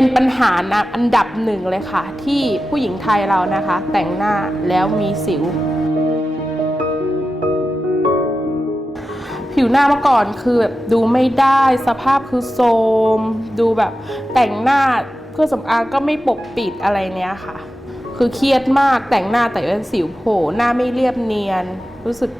เป็นปัญหานะอันดับหนึ่งเลยค่ะ ที่ผู้หญิงไทยเรานะคะ แต่งหน้าแล้วมีสิว ผิวหน้าเมื่อก่อนคือแบบดูไม่ได้สภาพคือโทมดูแบบแต่งหน้าเครื่องสำอางก็ไม่ปกปิดอะไรเนี้ยค่ะ คือเครียดมากแต่งหน้าแต่เป็นสิวโผล่หน้าไม่เรียบเนียน รู้สึก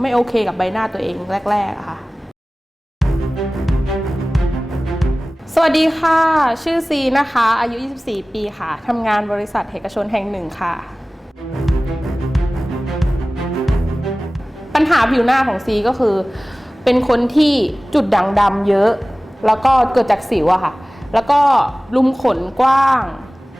ไม่โอเคกับใบหน้าตัวเองแรกๆค่ะ วัสดีค่ะ ชื่อซีนะคะ อายุ 24 ปีค่ะทำงานบริษัทเอกชนแห่งหนึ่งค่ะ ปัญหาผิวหน้าของซีก็คือ เป็นคนที่จุดด่างดำเยอะ แล้วก็เกิดจากสิวอะค่ะ แล้วก็รุมขนกว้าง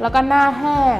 แล้วก็หน้าแห้ง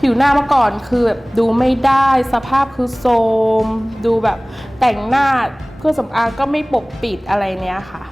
ผิวหน้าเมื่อก่อนคือแบบดูไม่ได้สภาพคือโทรมดูแบบแต่งหน้าเครื่องสำอางก็ไม่ปกปิดอะไรเนี้ยค่ะ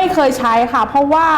ไม่เคยใช้ค่ะ เพราะว่า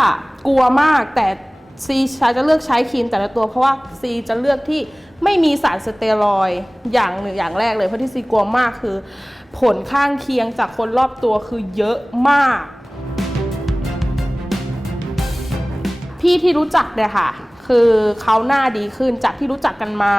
กลัวมากแต่ซีจะเลือกใช้ครีมแต่ละตัว เพราะว่าซีจะเลือกที่ไม่มีสารสเตียรอยอย่างหนึ่งอย่างแรกเลยเพราะที่ซีกลัวมากคือ ผลข้างเคียงจากคนรอบตัวคือเยอะมาก พี่ที่รู้จักเนี่ยค่ะ คือเขาหน้าดีขึ้นจากที่รู้จักกันมา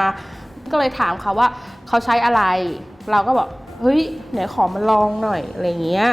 ก็เลยถามเขาว่าเขาใช้อะไร เราก็บอกเฮ้ยไหนขอมาลองหน่อยอะไรเงี้ย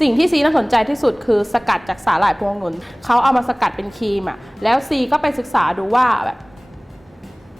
สิ่งที่ซีน่าสนใจที่สุดคือสกัดจากสาหร่ายพวงหนุนเขาเอามาสกัดเป็นครีมอะแล้วซีก็ไปศึกษาดูว่าแบบ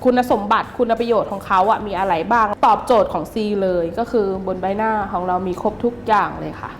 คุณสมบัติคุณประโยชน์ของเขาอะมีอะไรบ้างตอบโจทย์ของซีเลยก็คือบนใบหน้าของเรามีครบทุกอย่างเลยค่ะ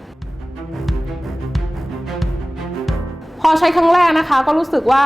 พอใช้ครั้งแรกนะคะ ก็รู้สึกว่า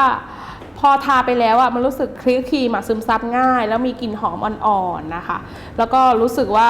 พอทาไปแล้วอะมันรู้สึกคลีครีมอะซึมซับง่าย แล้วมีกลิ่นหอมอ่อนๆนะคะ แล้วก็รู้สึกว่า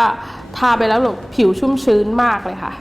ทาไปแล้วผิวชุ่มชื้นมากเลยค่ะ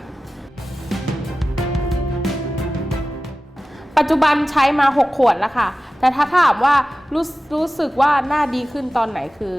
ปัจจุบันใช้มา 6 ขวดแล้วค่ะ แต่ถ้าถามว่ารู้รู้สึกว่าหน้าดีขึ้นตอนไหนคือ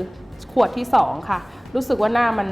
ขวดที่ 2 ค่ะ รู้สึกว่าหน้ามัน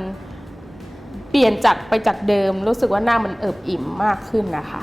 เปลี่ยนจากไปจากเดิม รู้สึกว่าหน้ามันเอิบอิ่มมากขึ้นนะคะ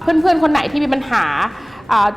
เพื่อนๆคนไหนที่มีปัญหา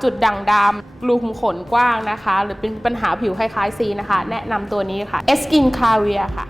จุดด่างดำรูขุมขนกว้างนะคะ หรือเป็นปัญหาผิวคล้ายๆซีนะคะ แนะนำตัวนี้ค่ะ e s k i n c a v i a ค่ะ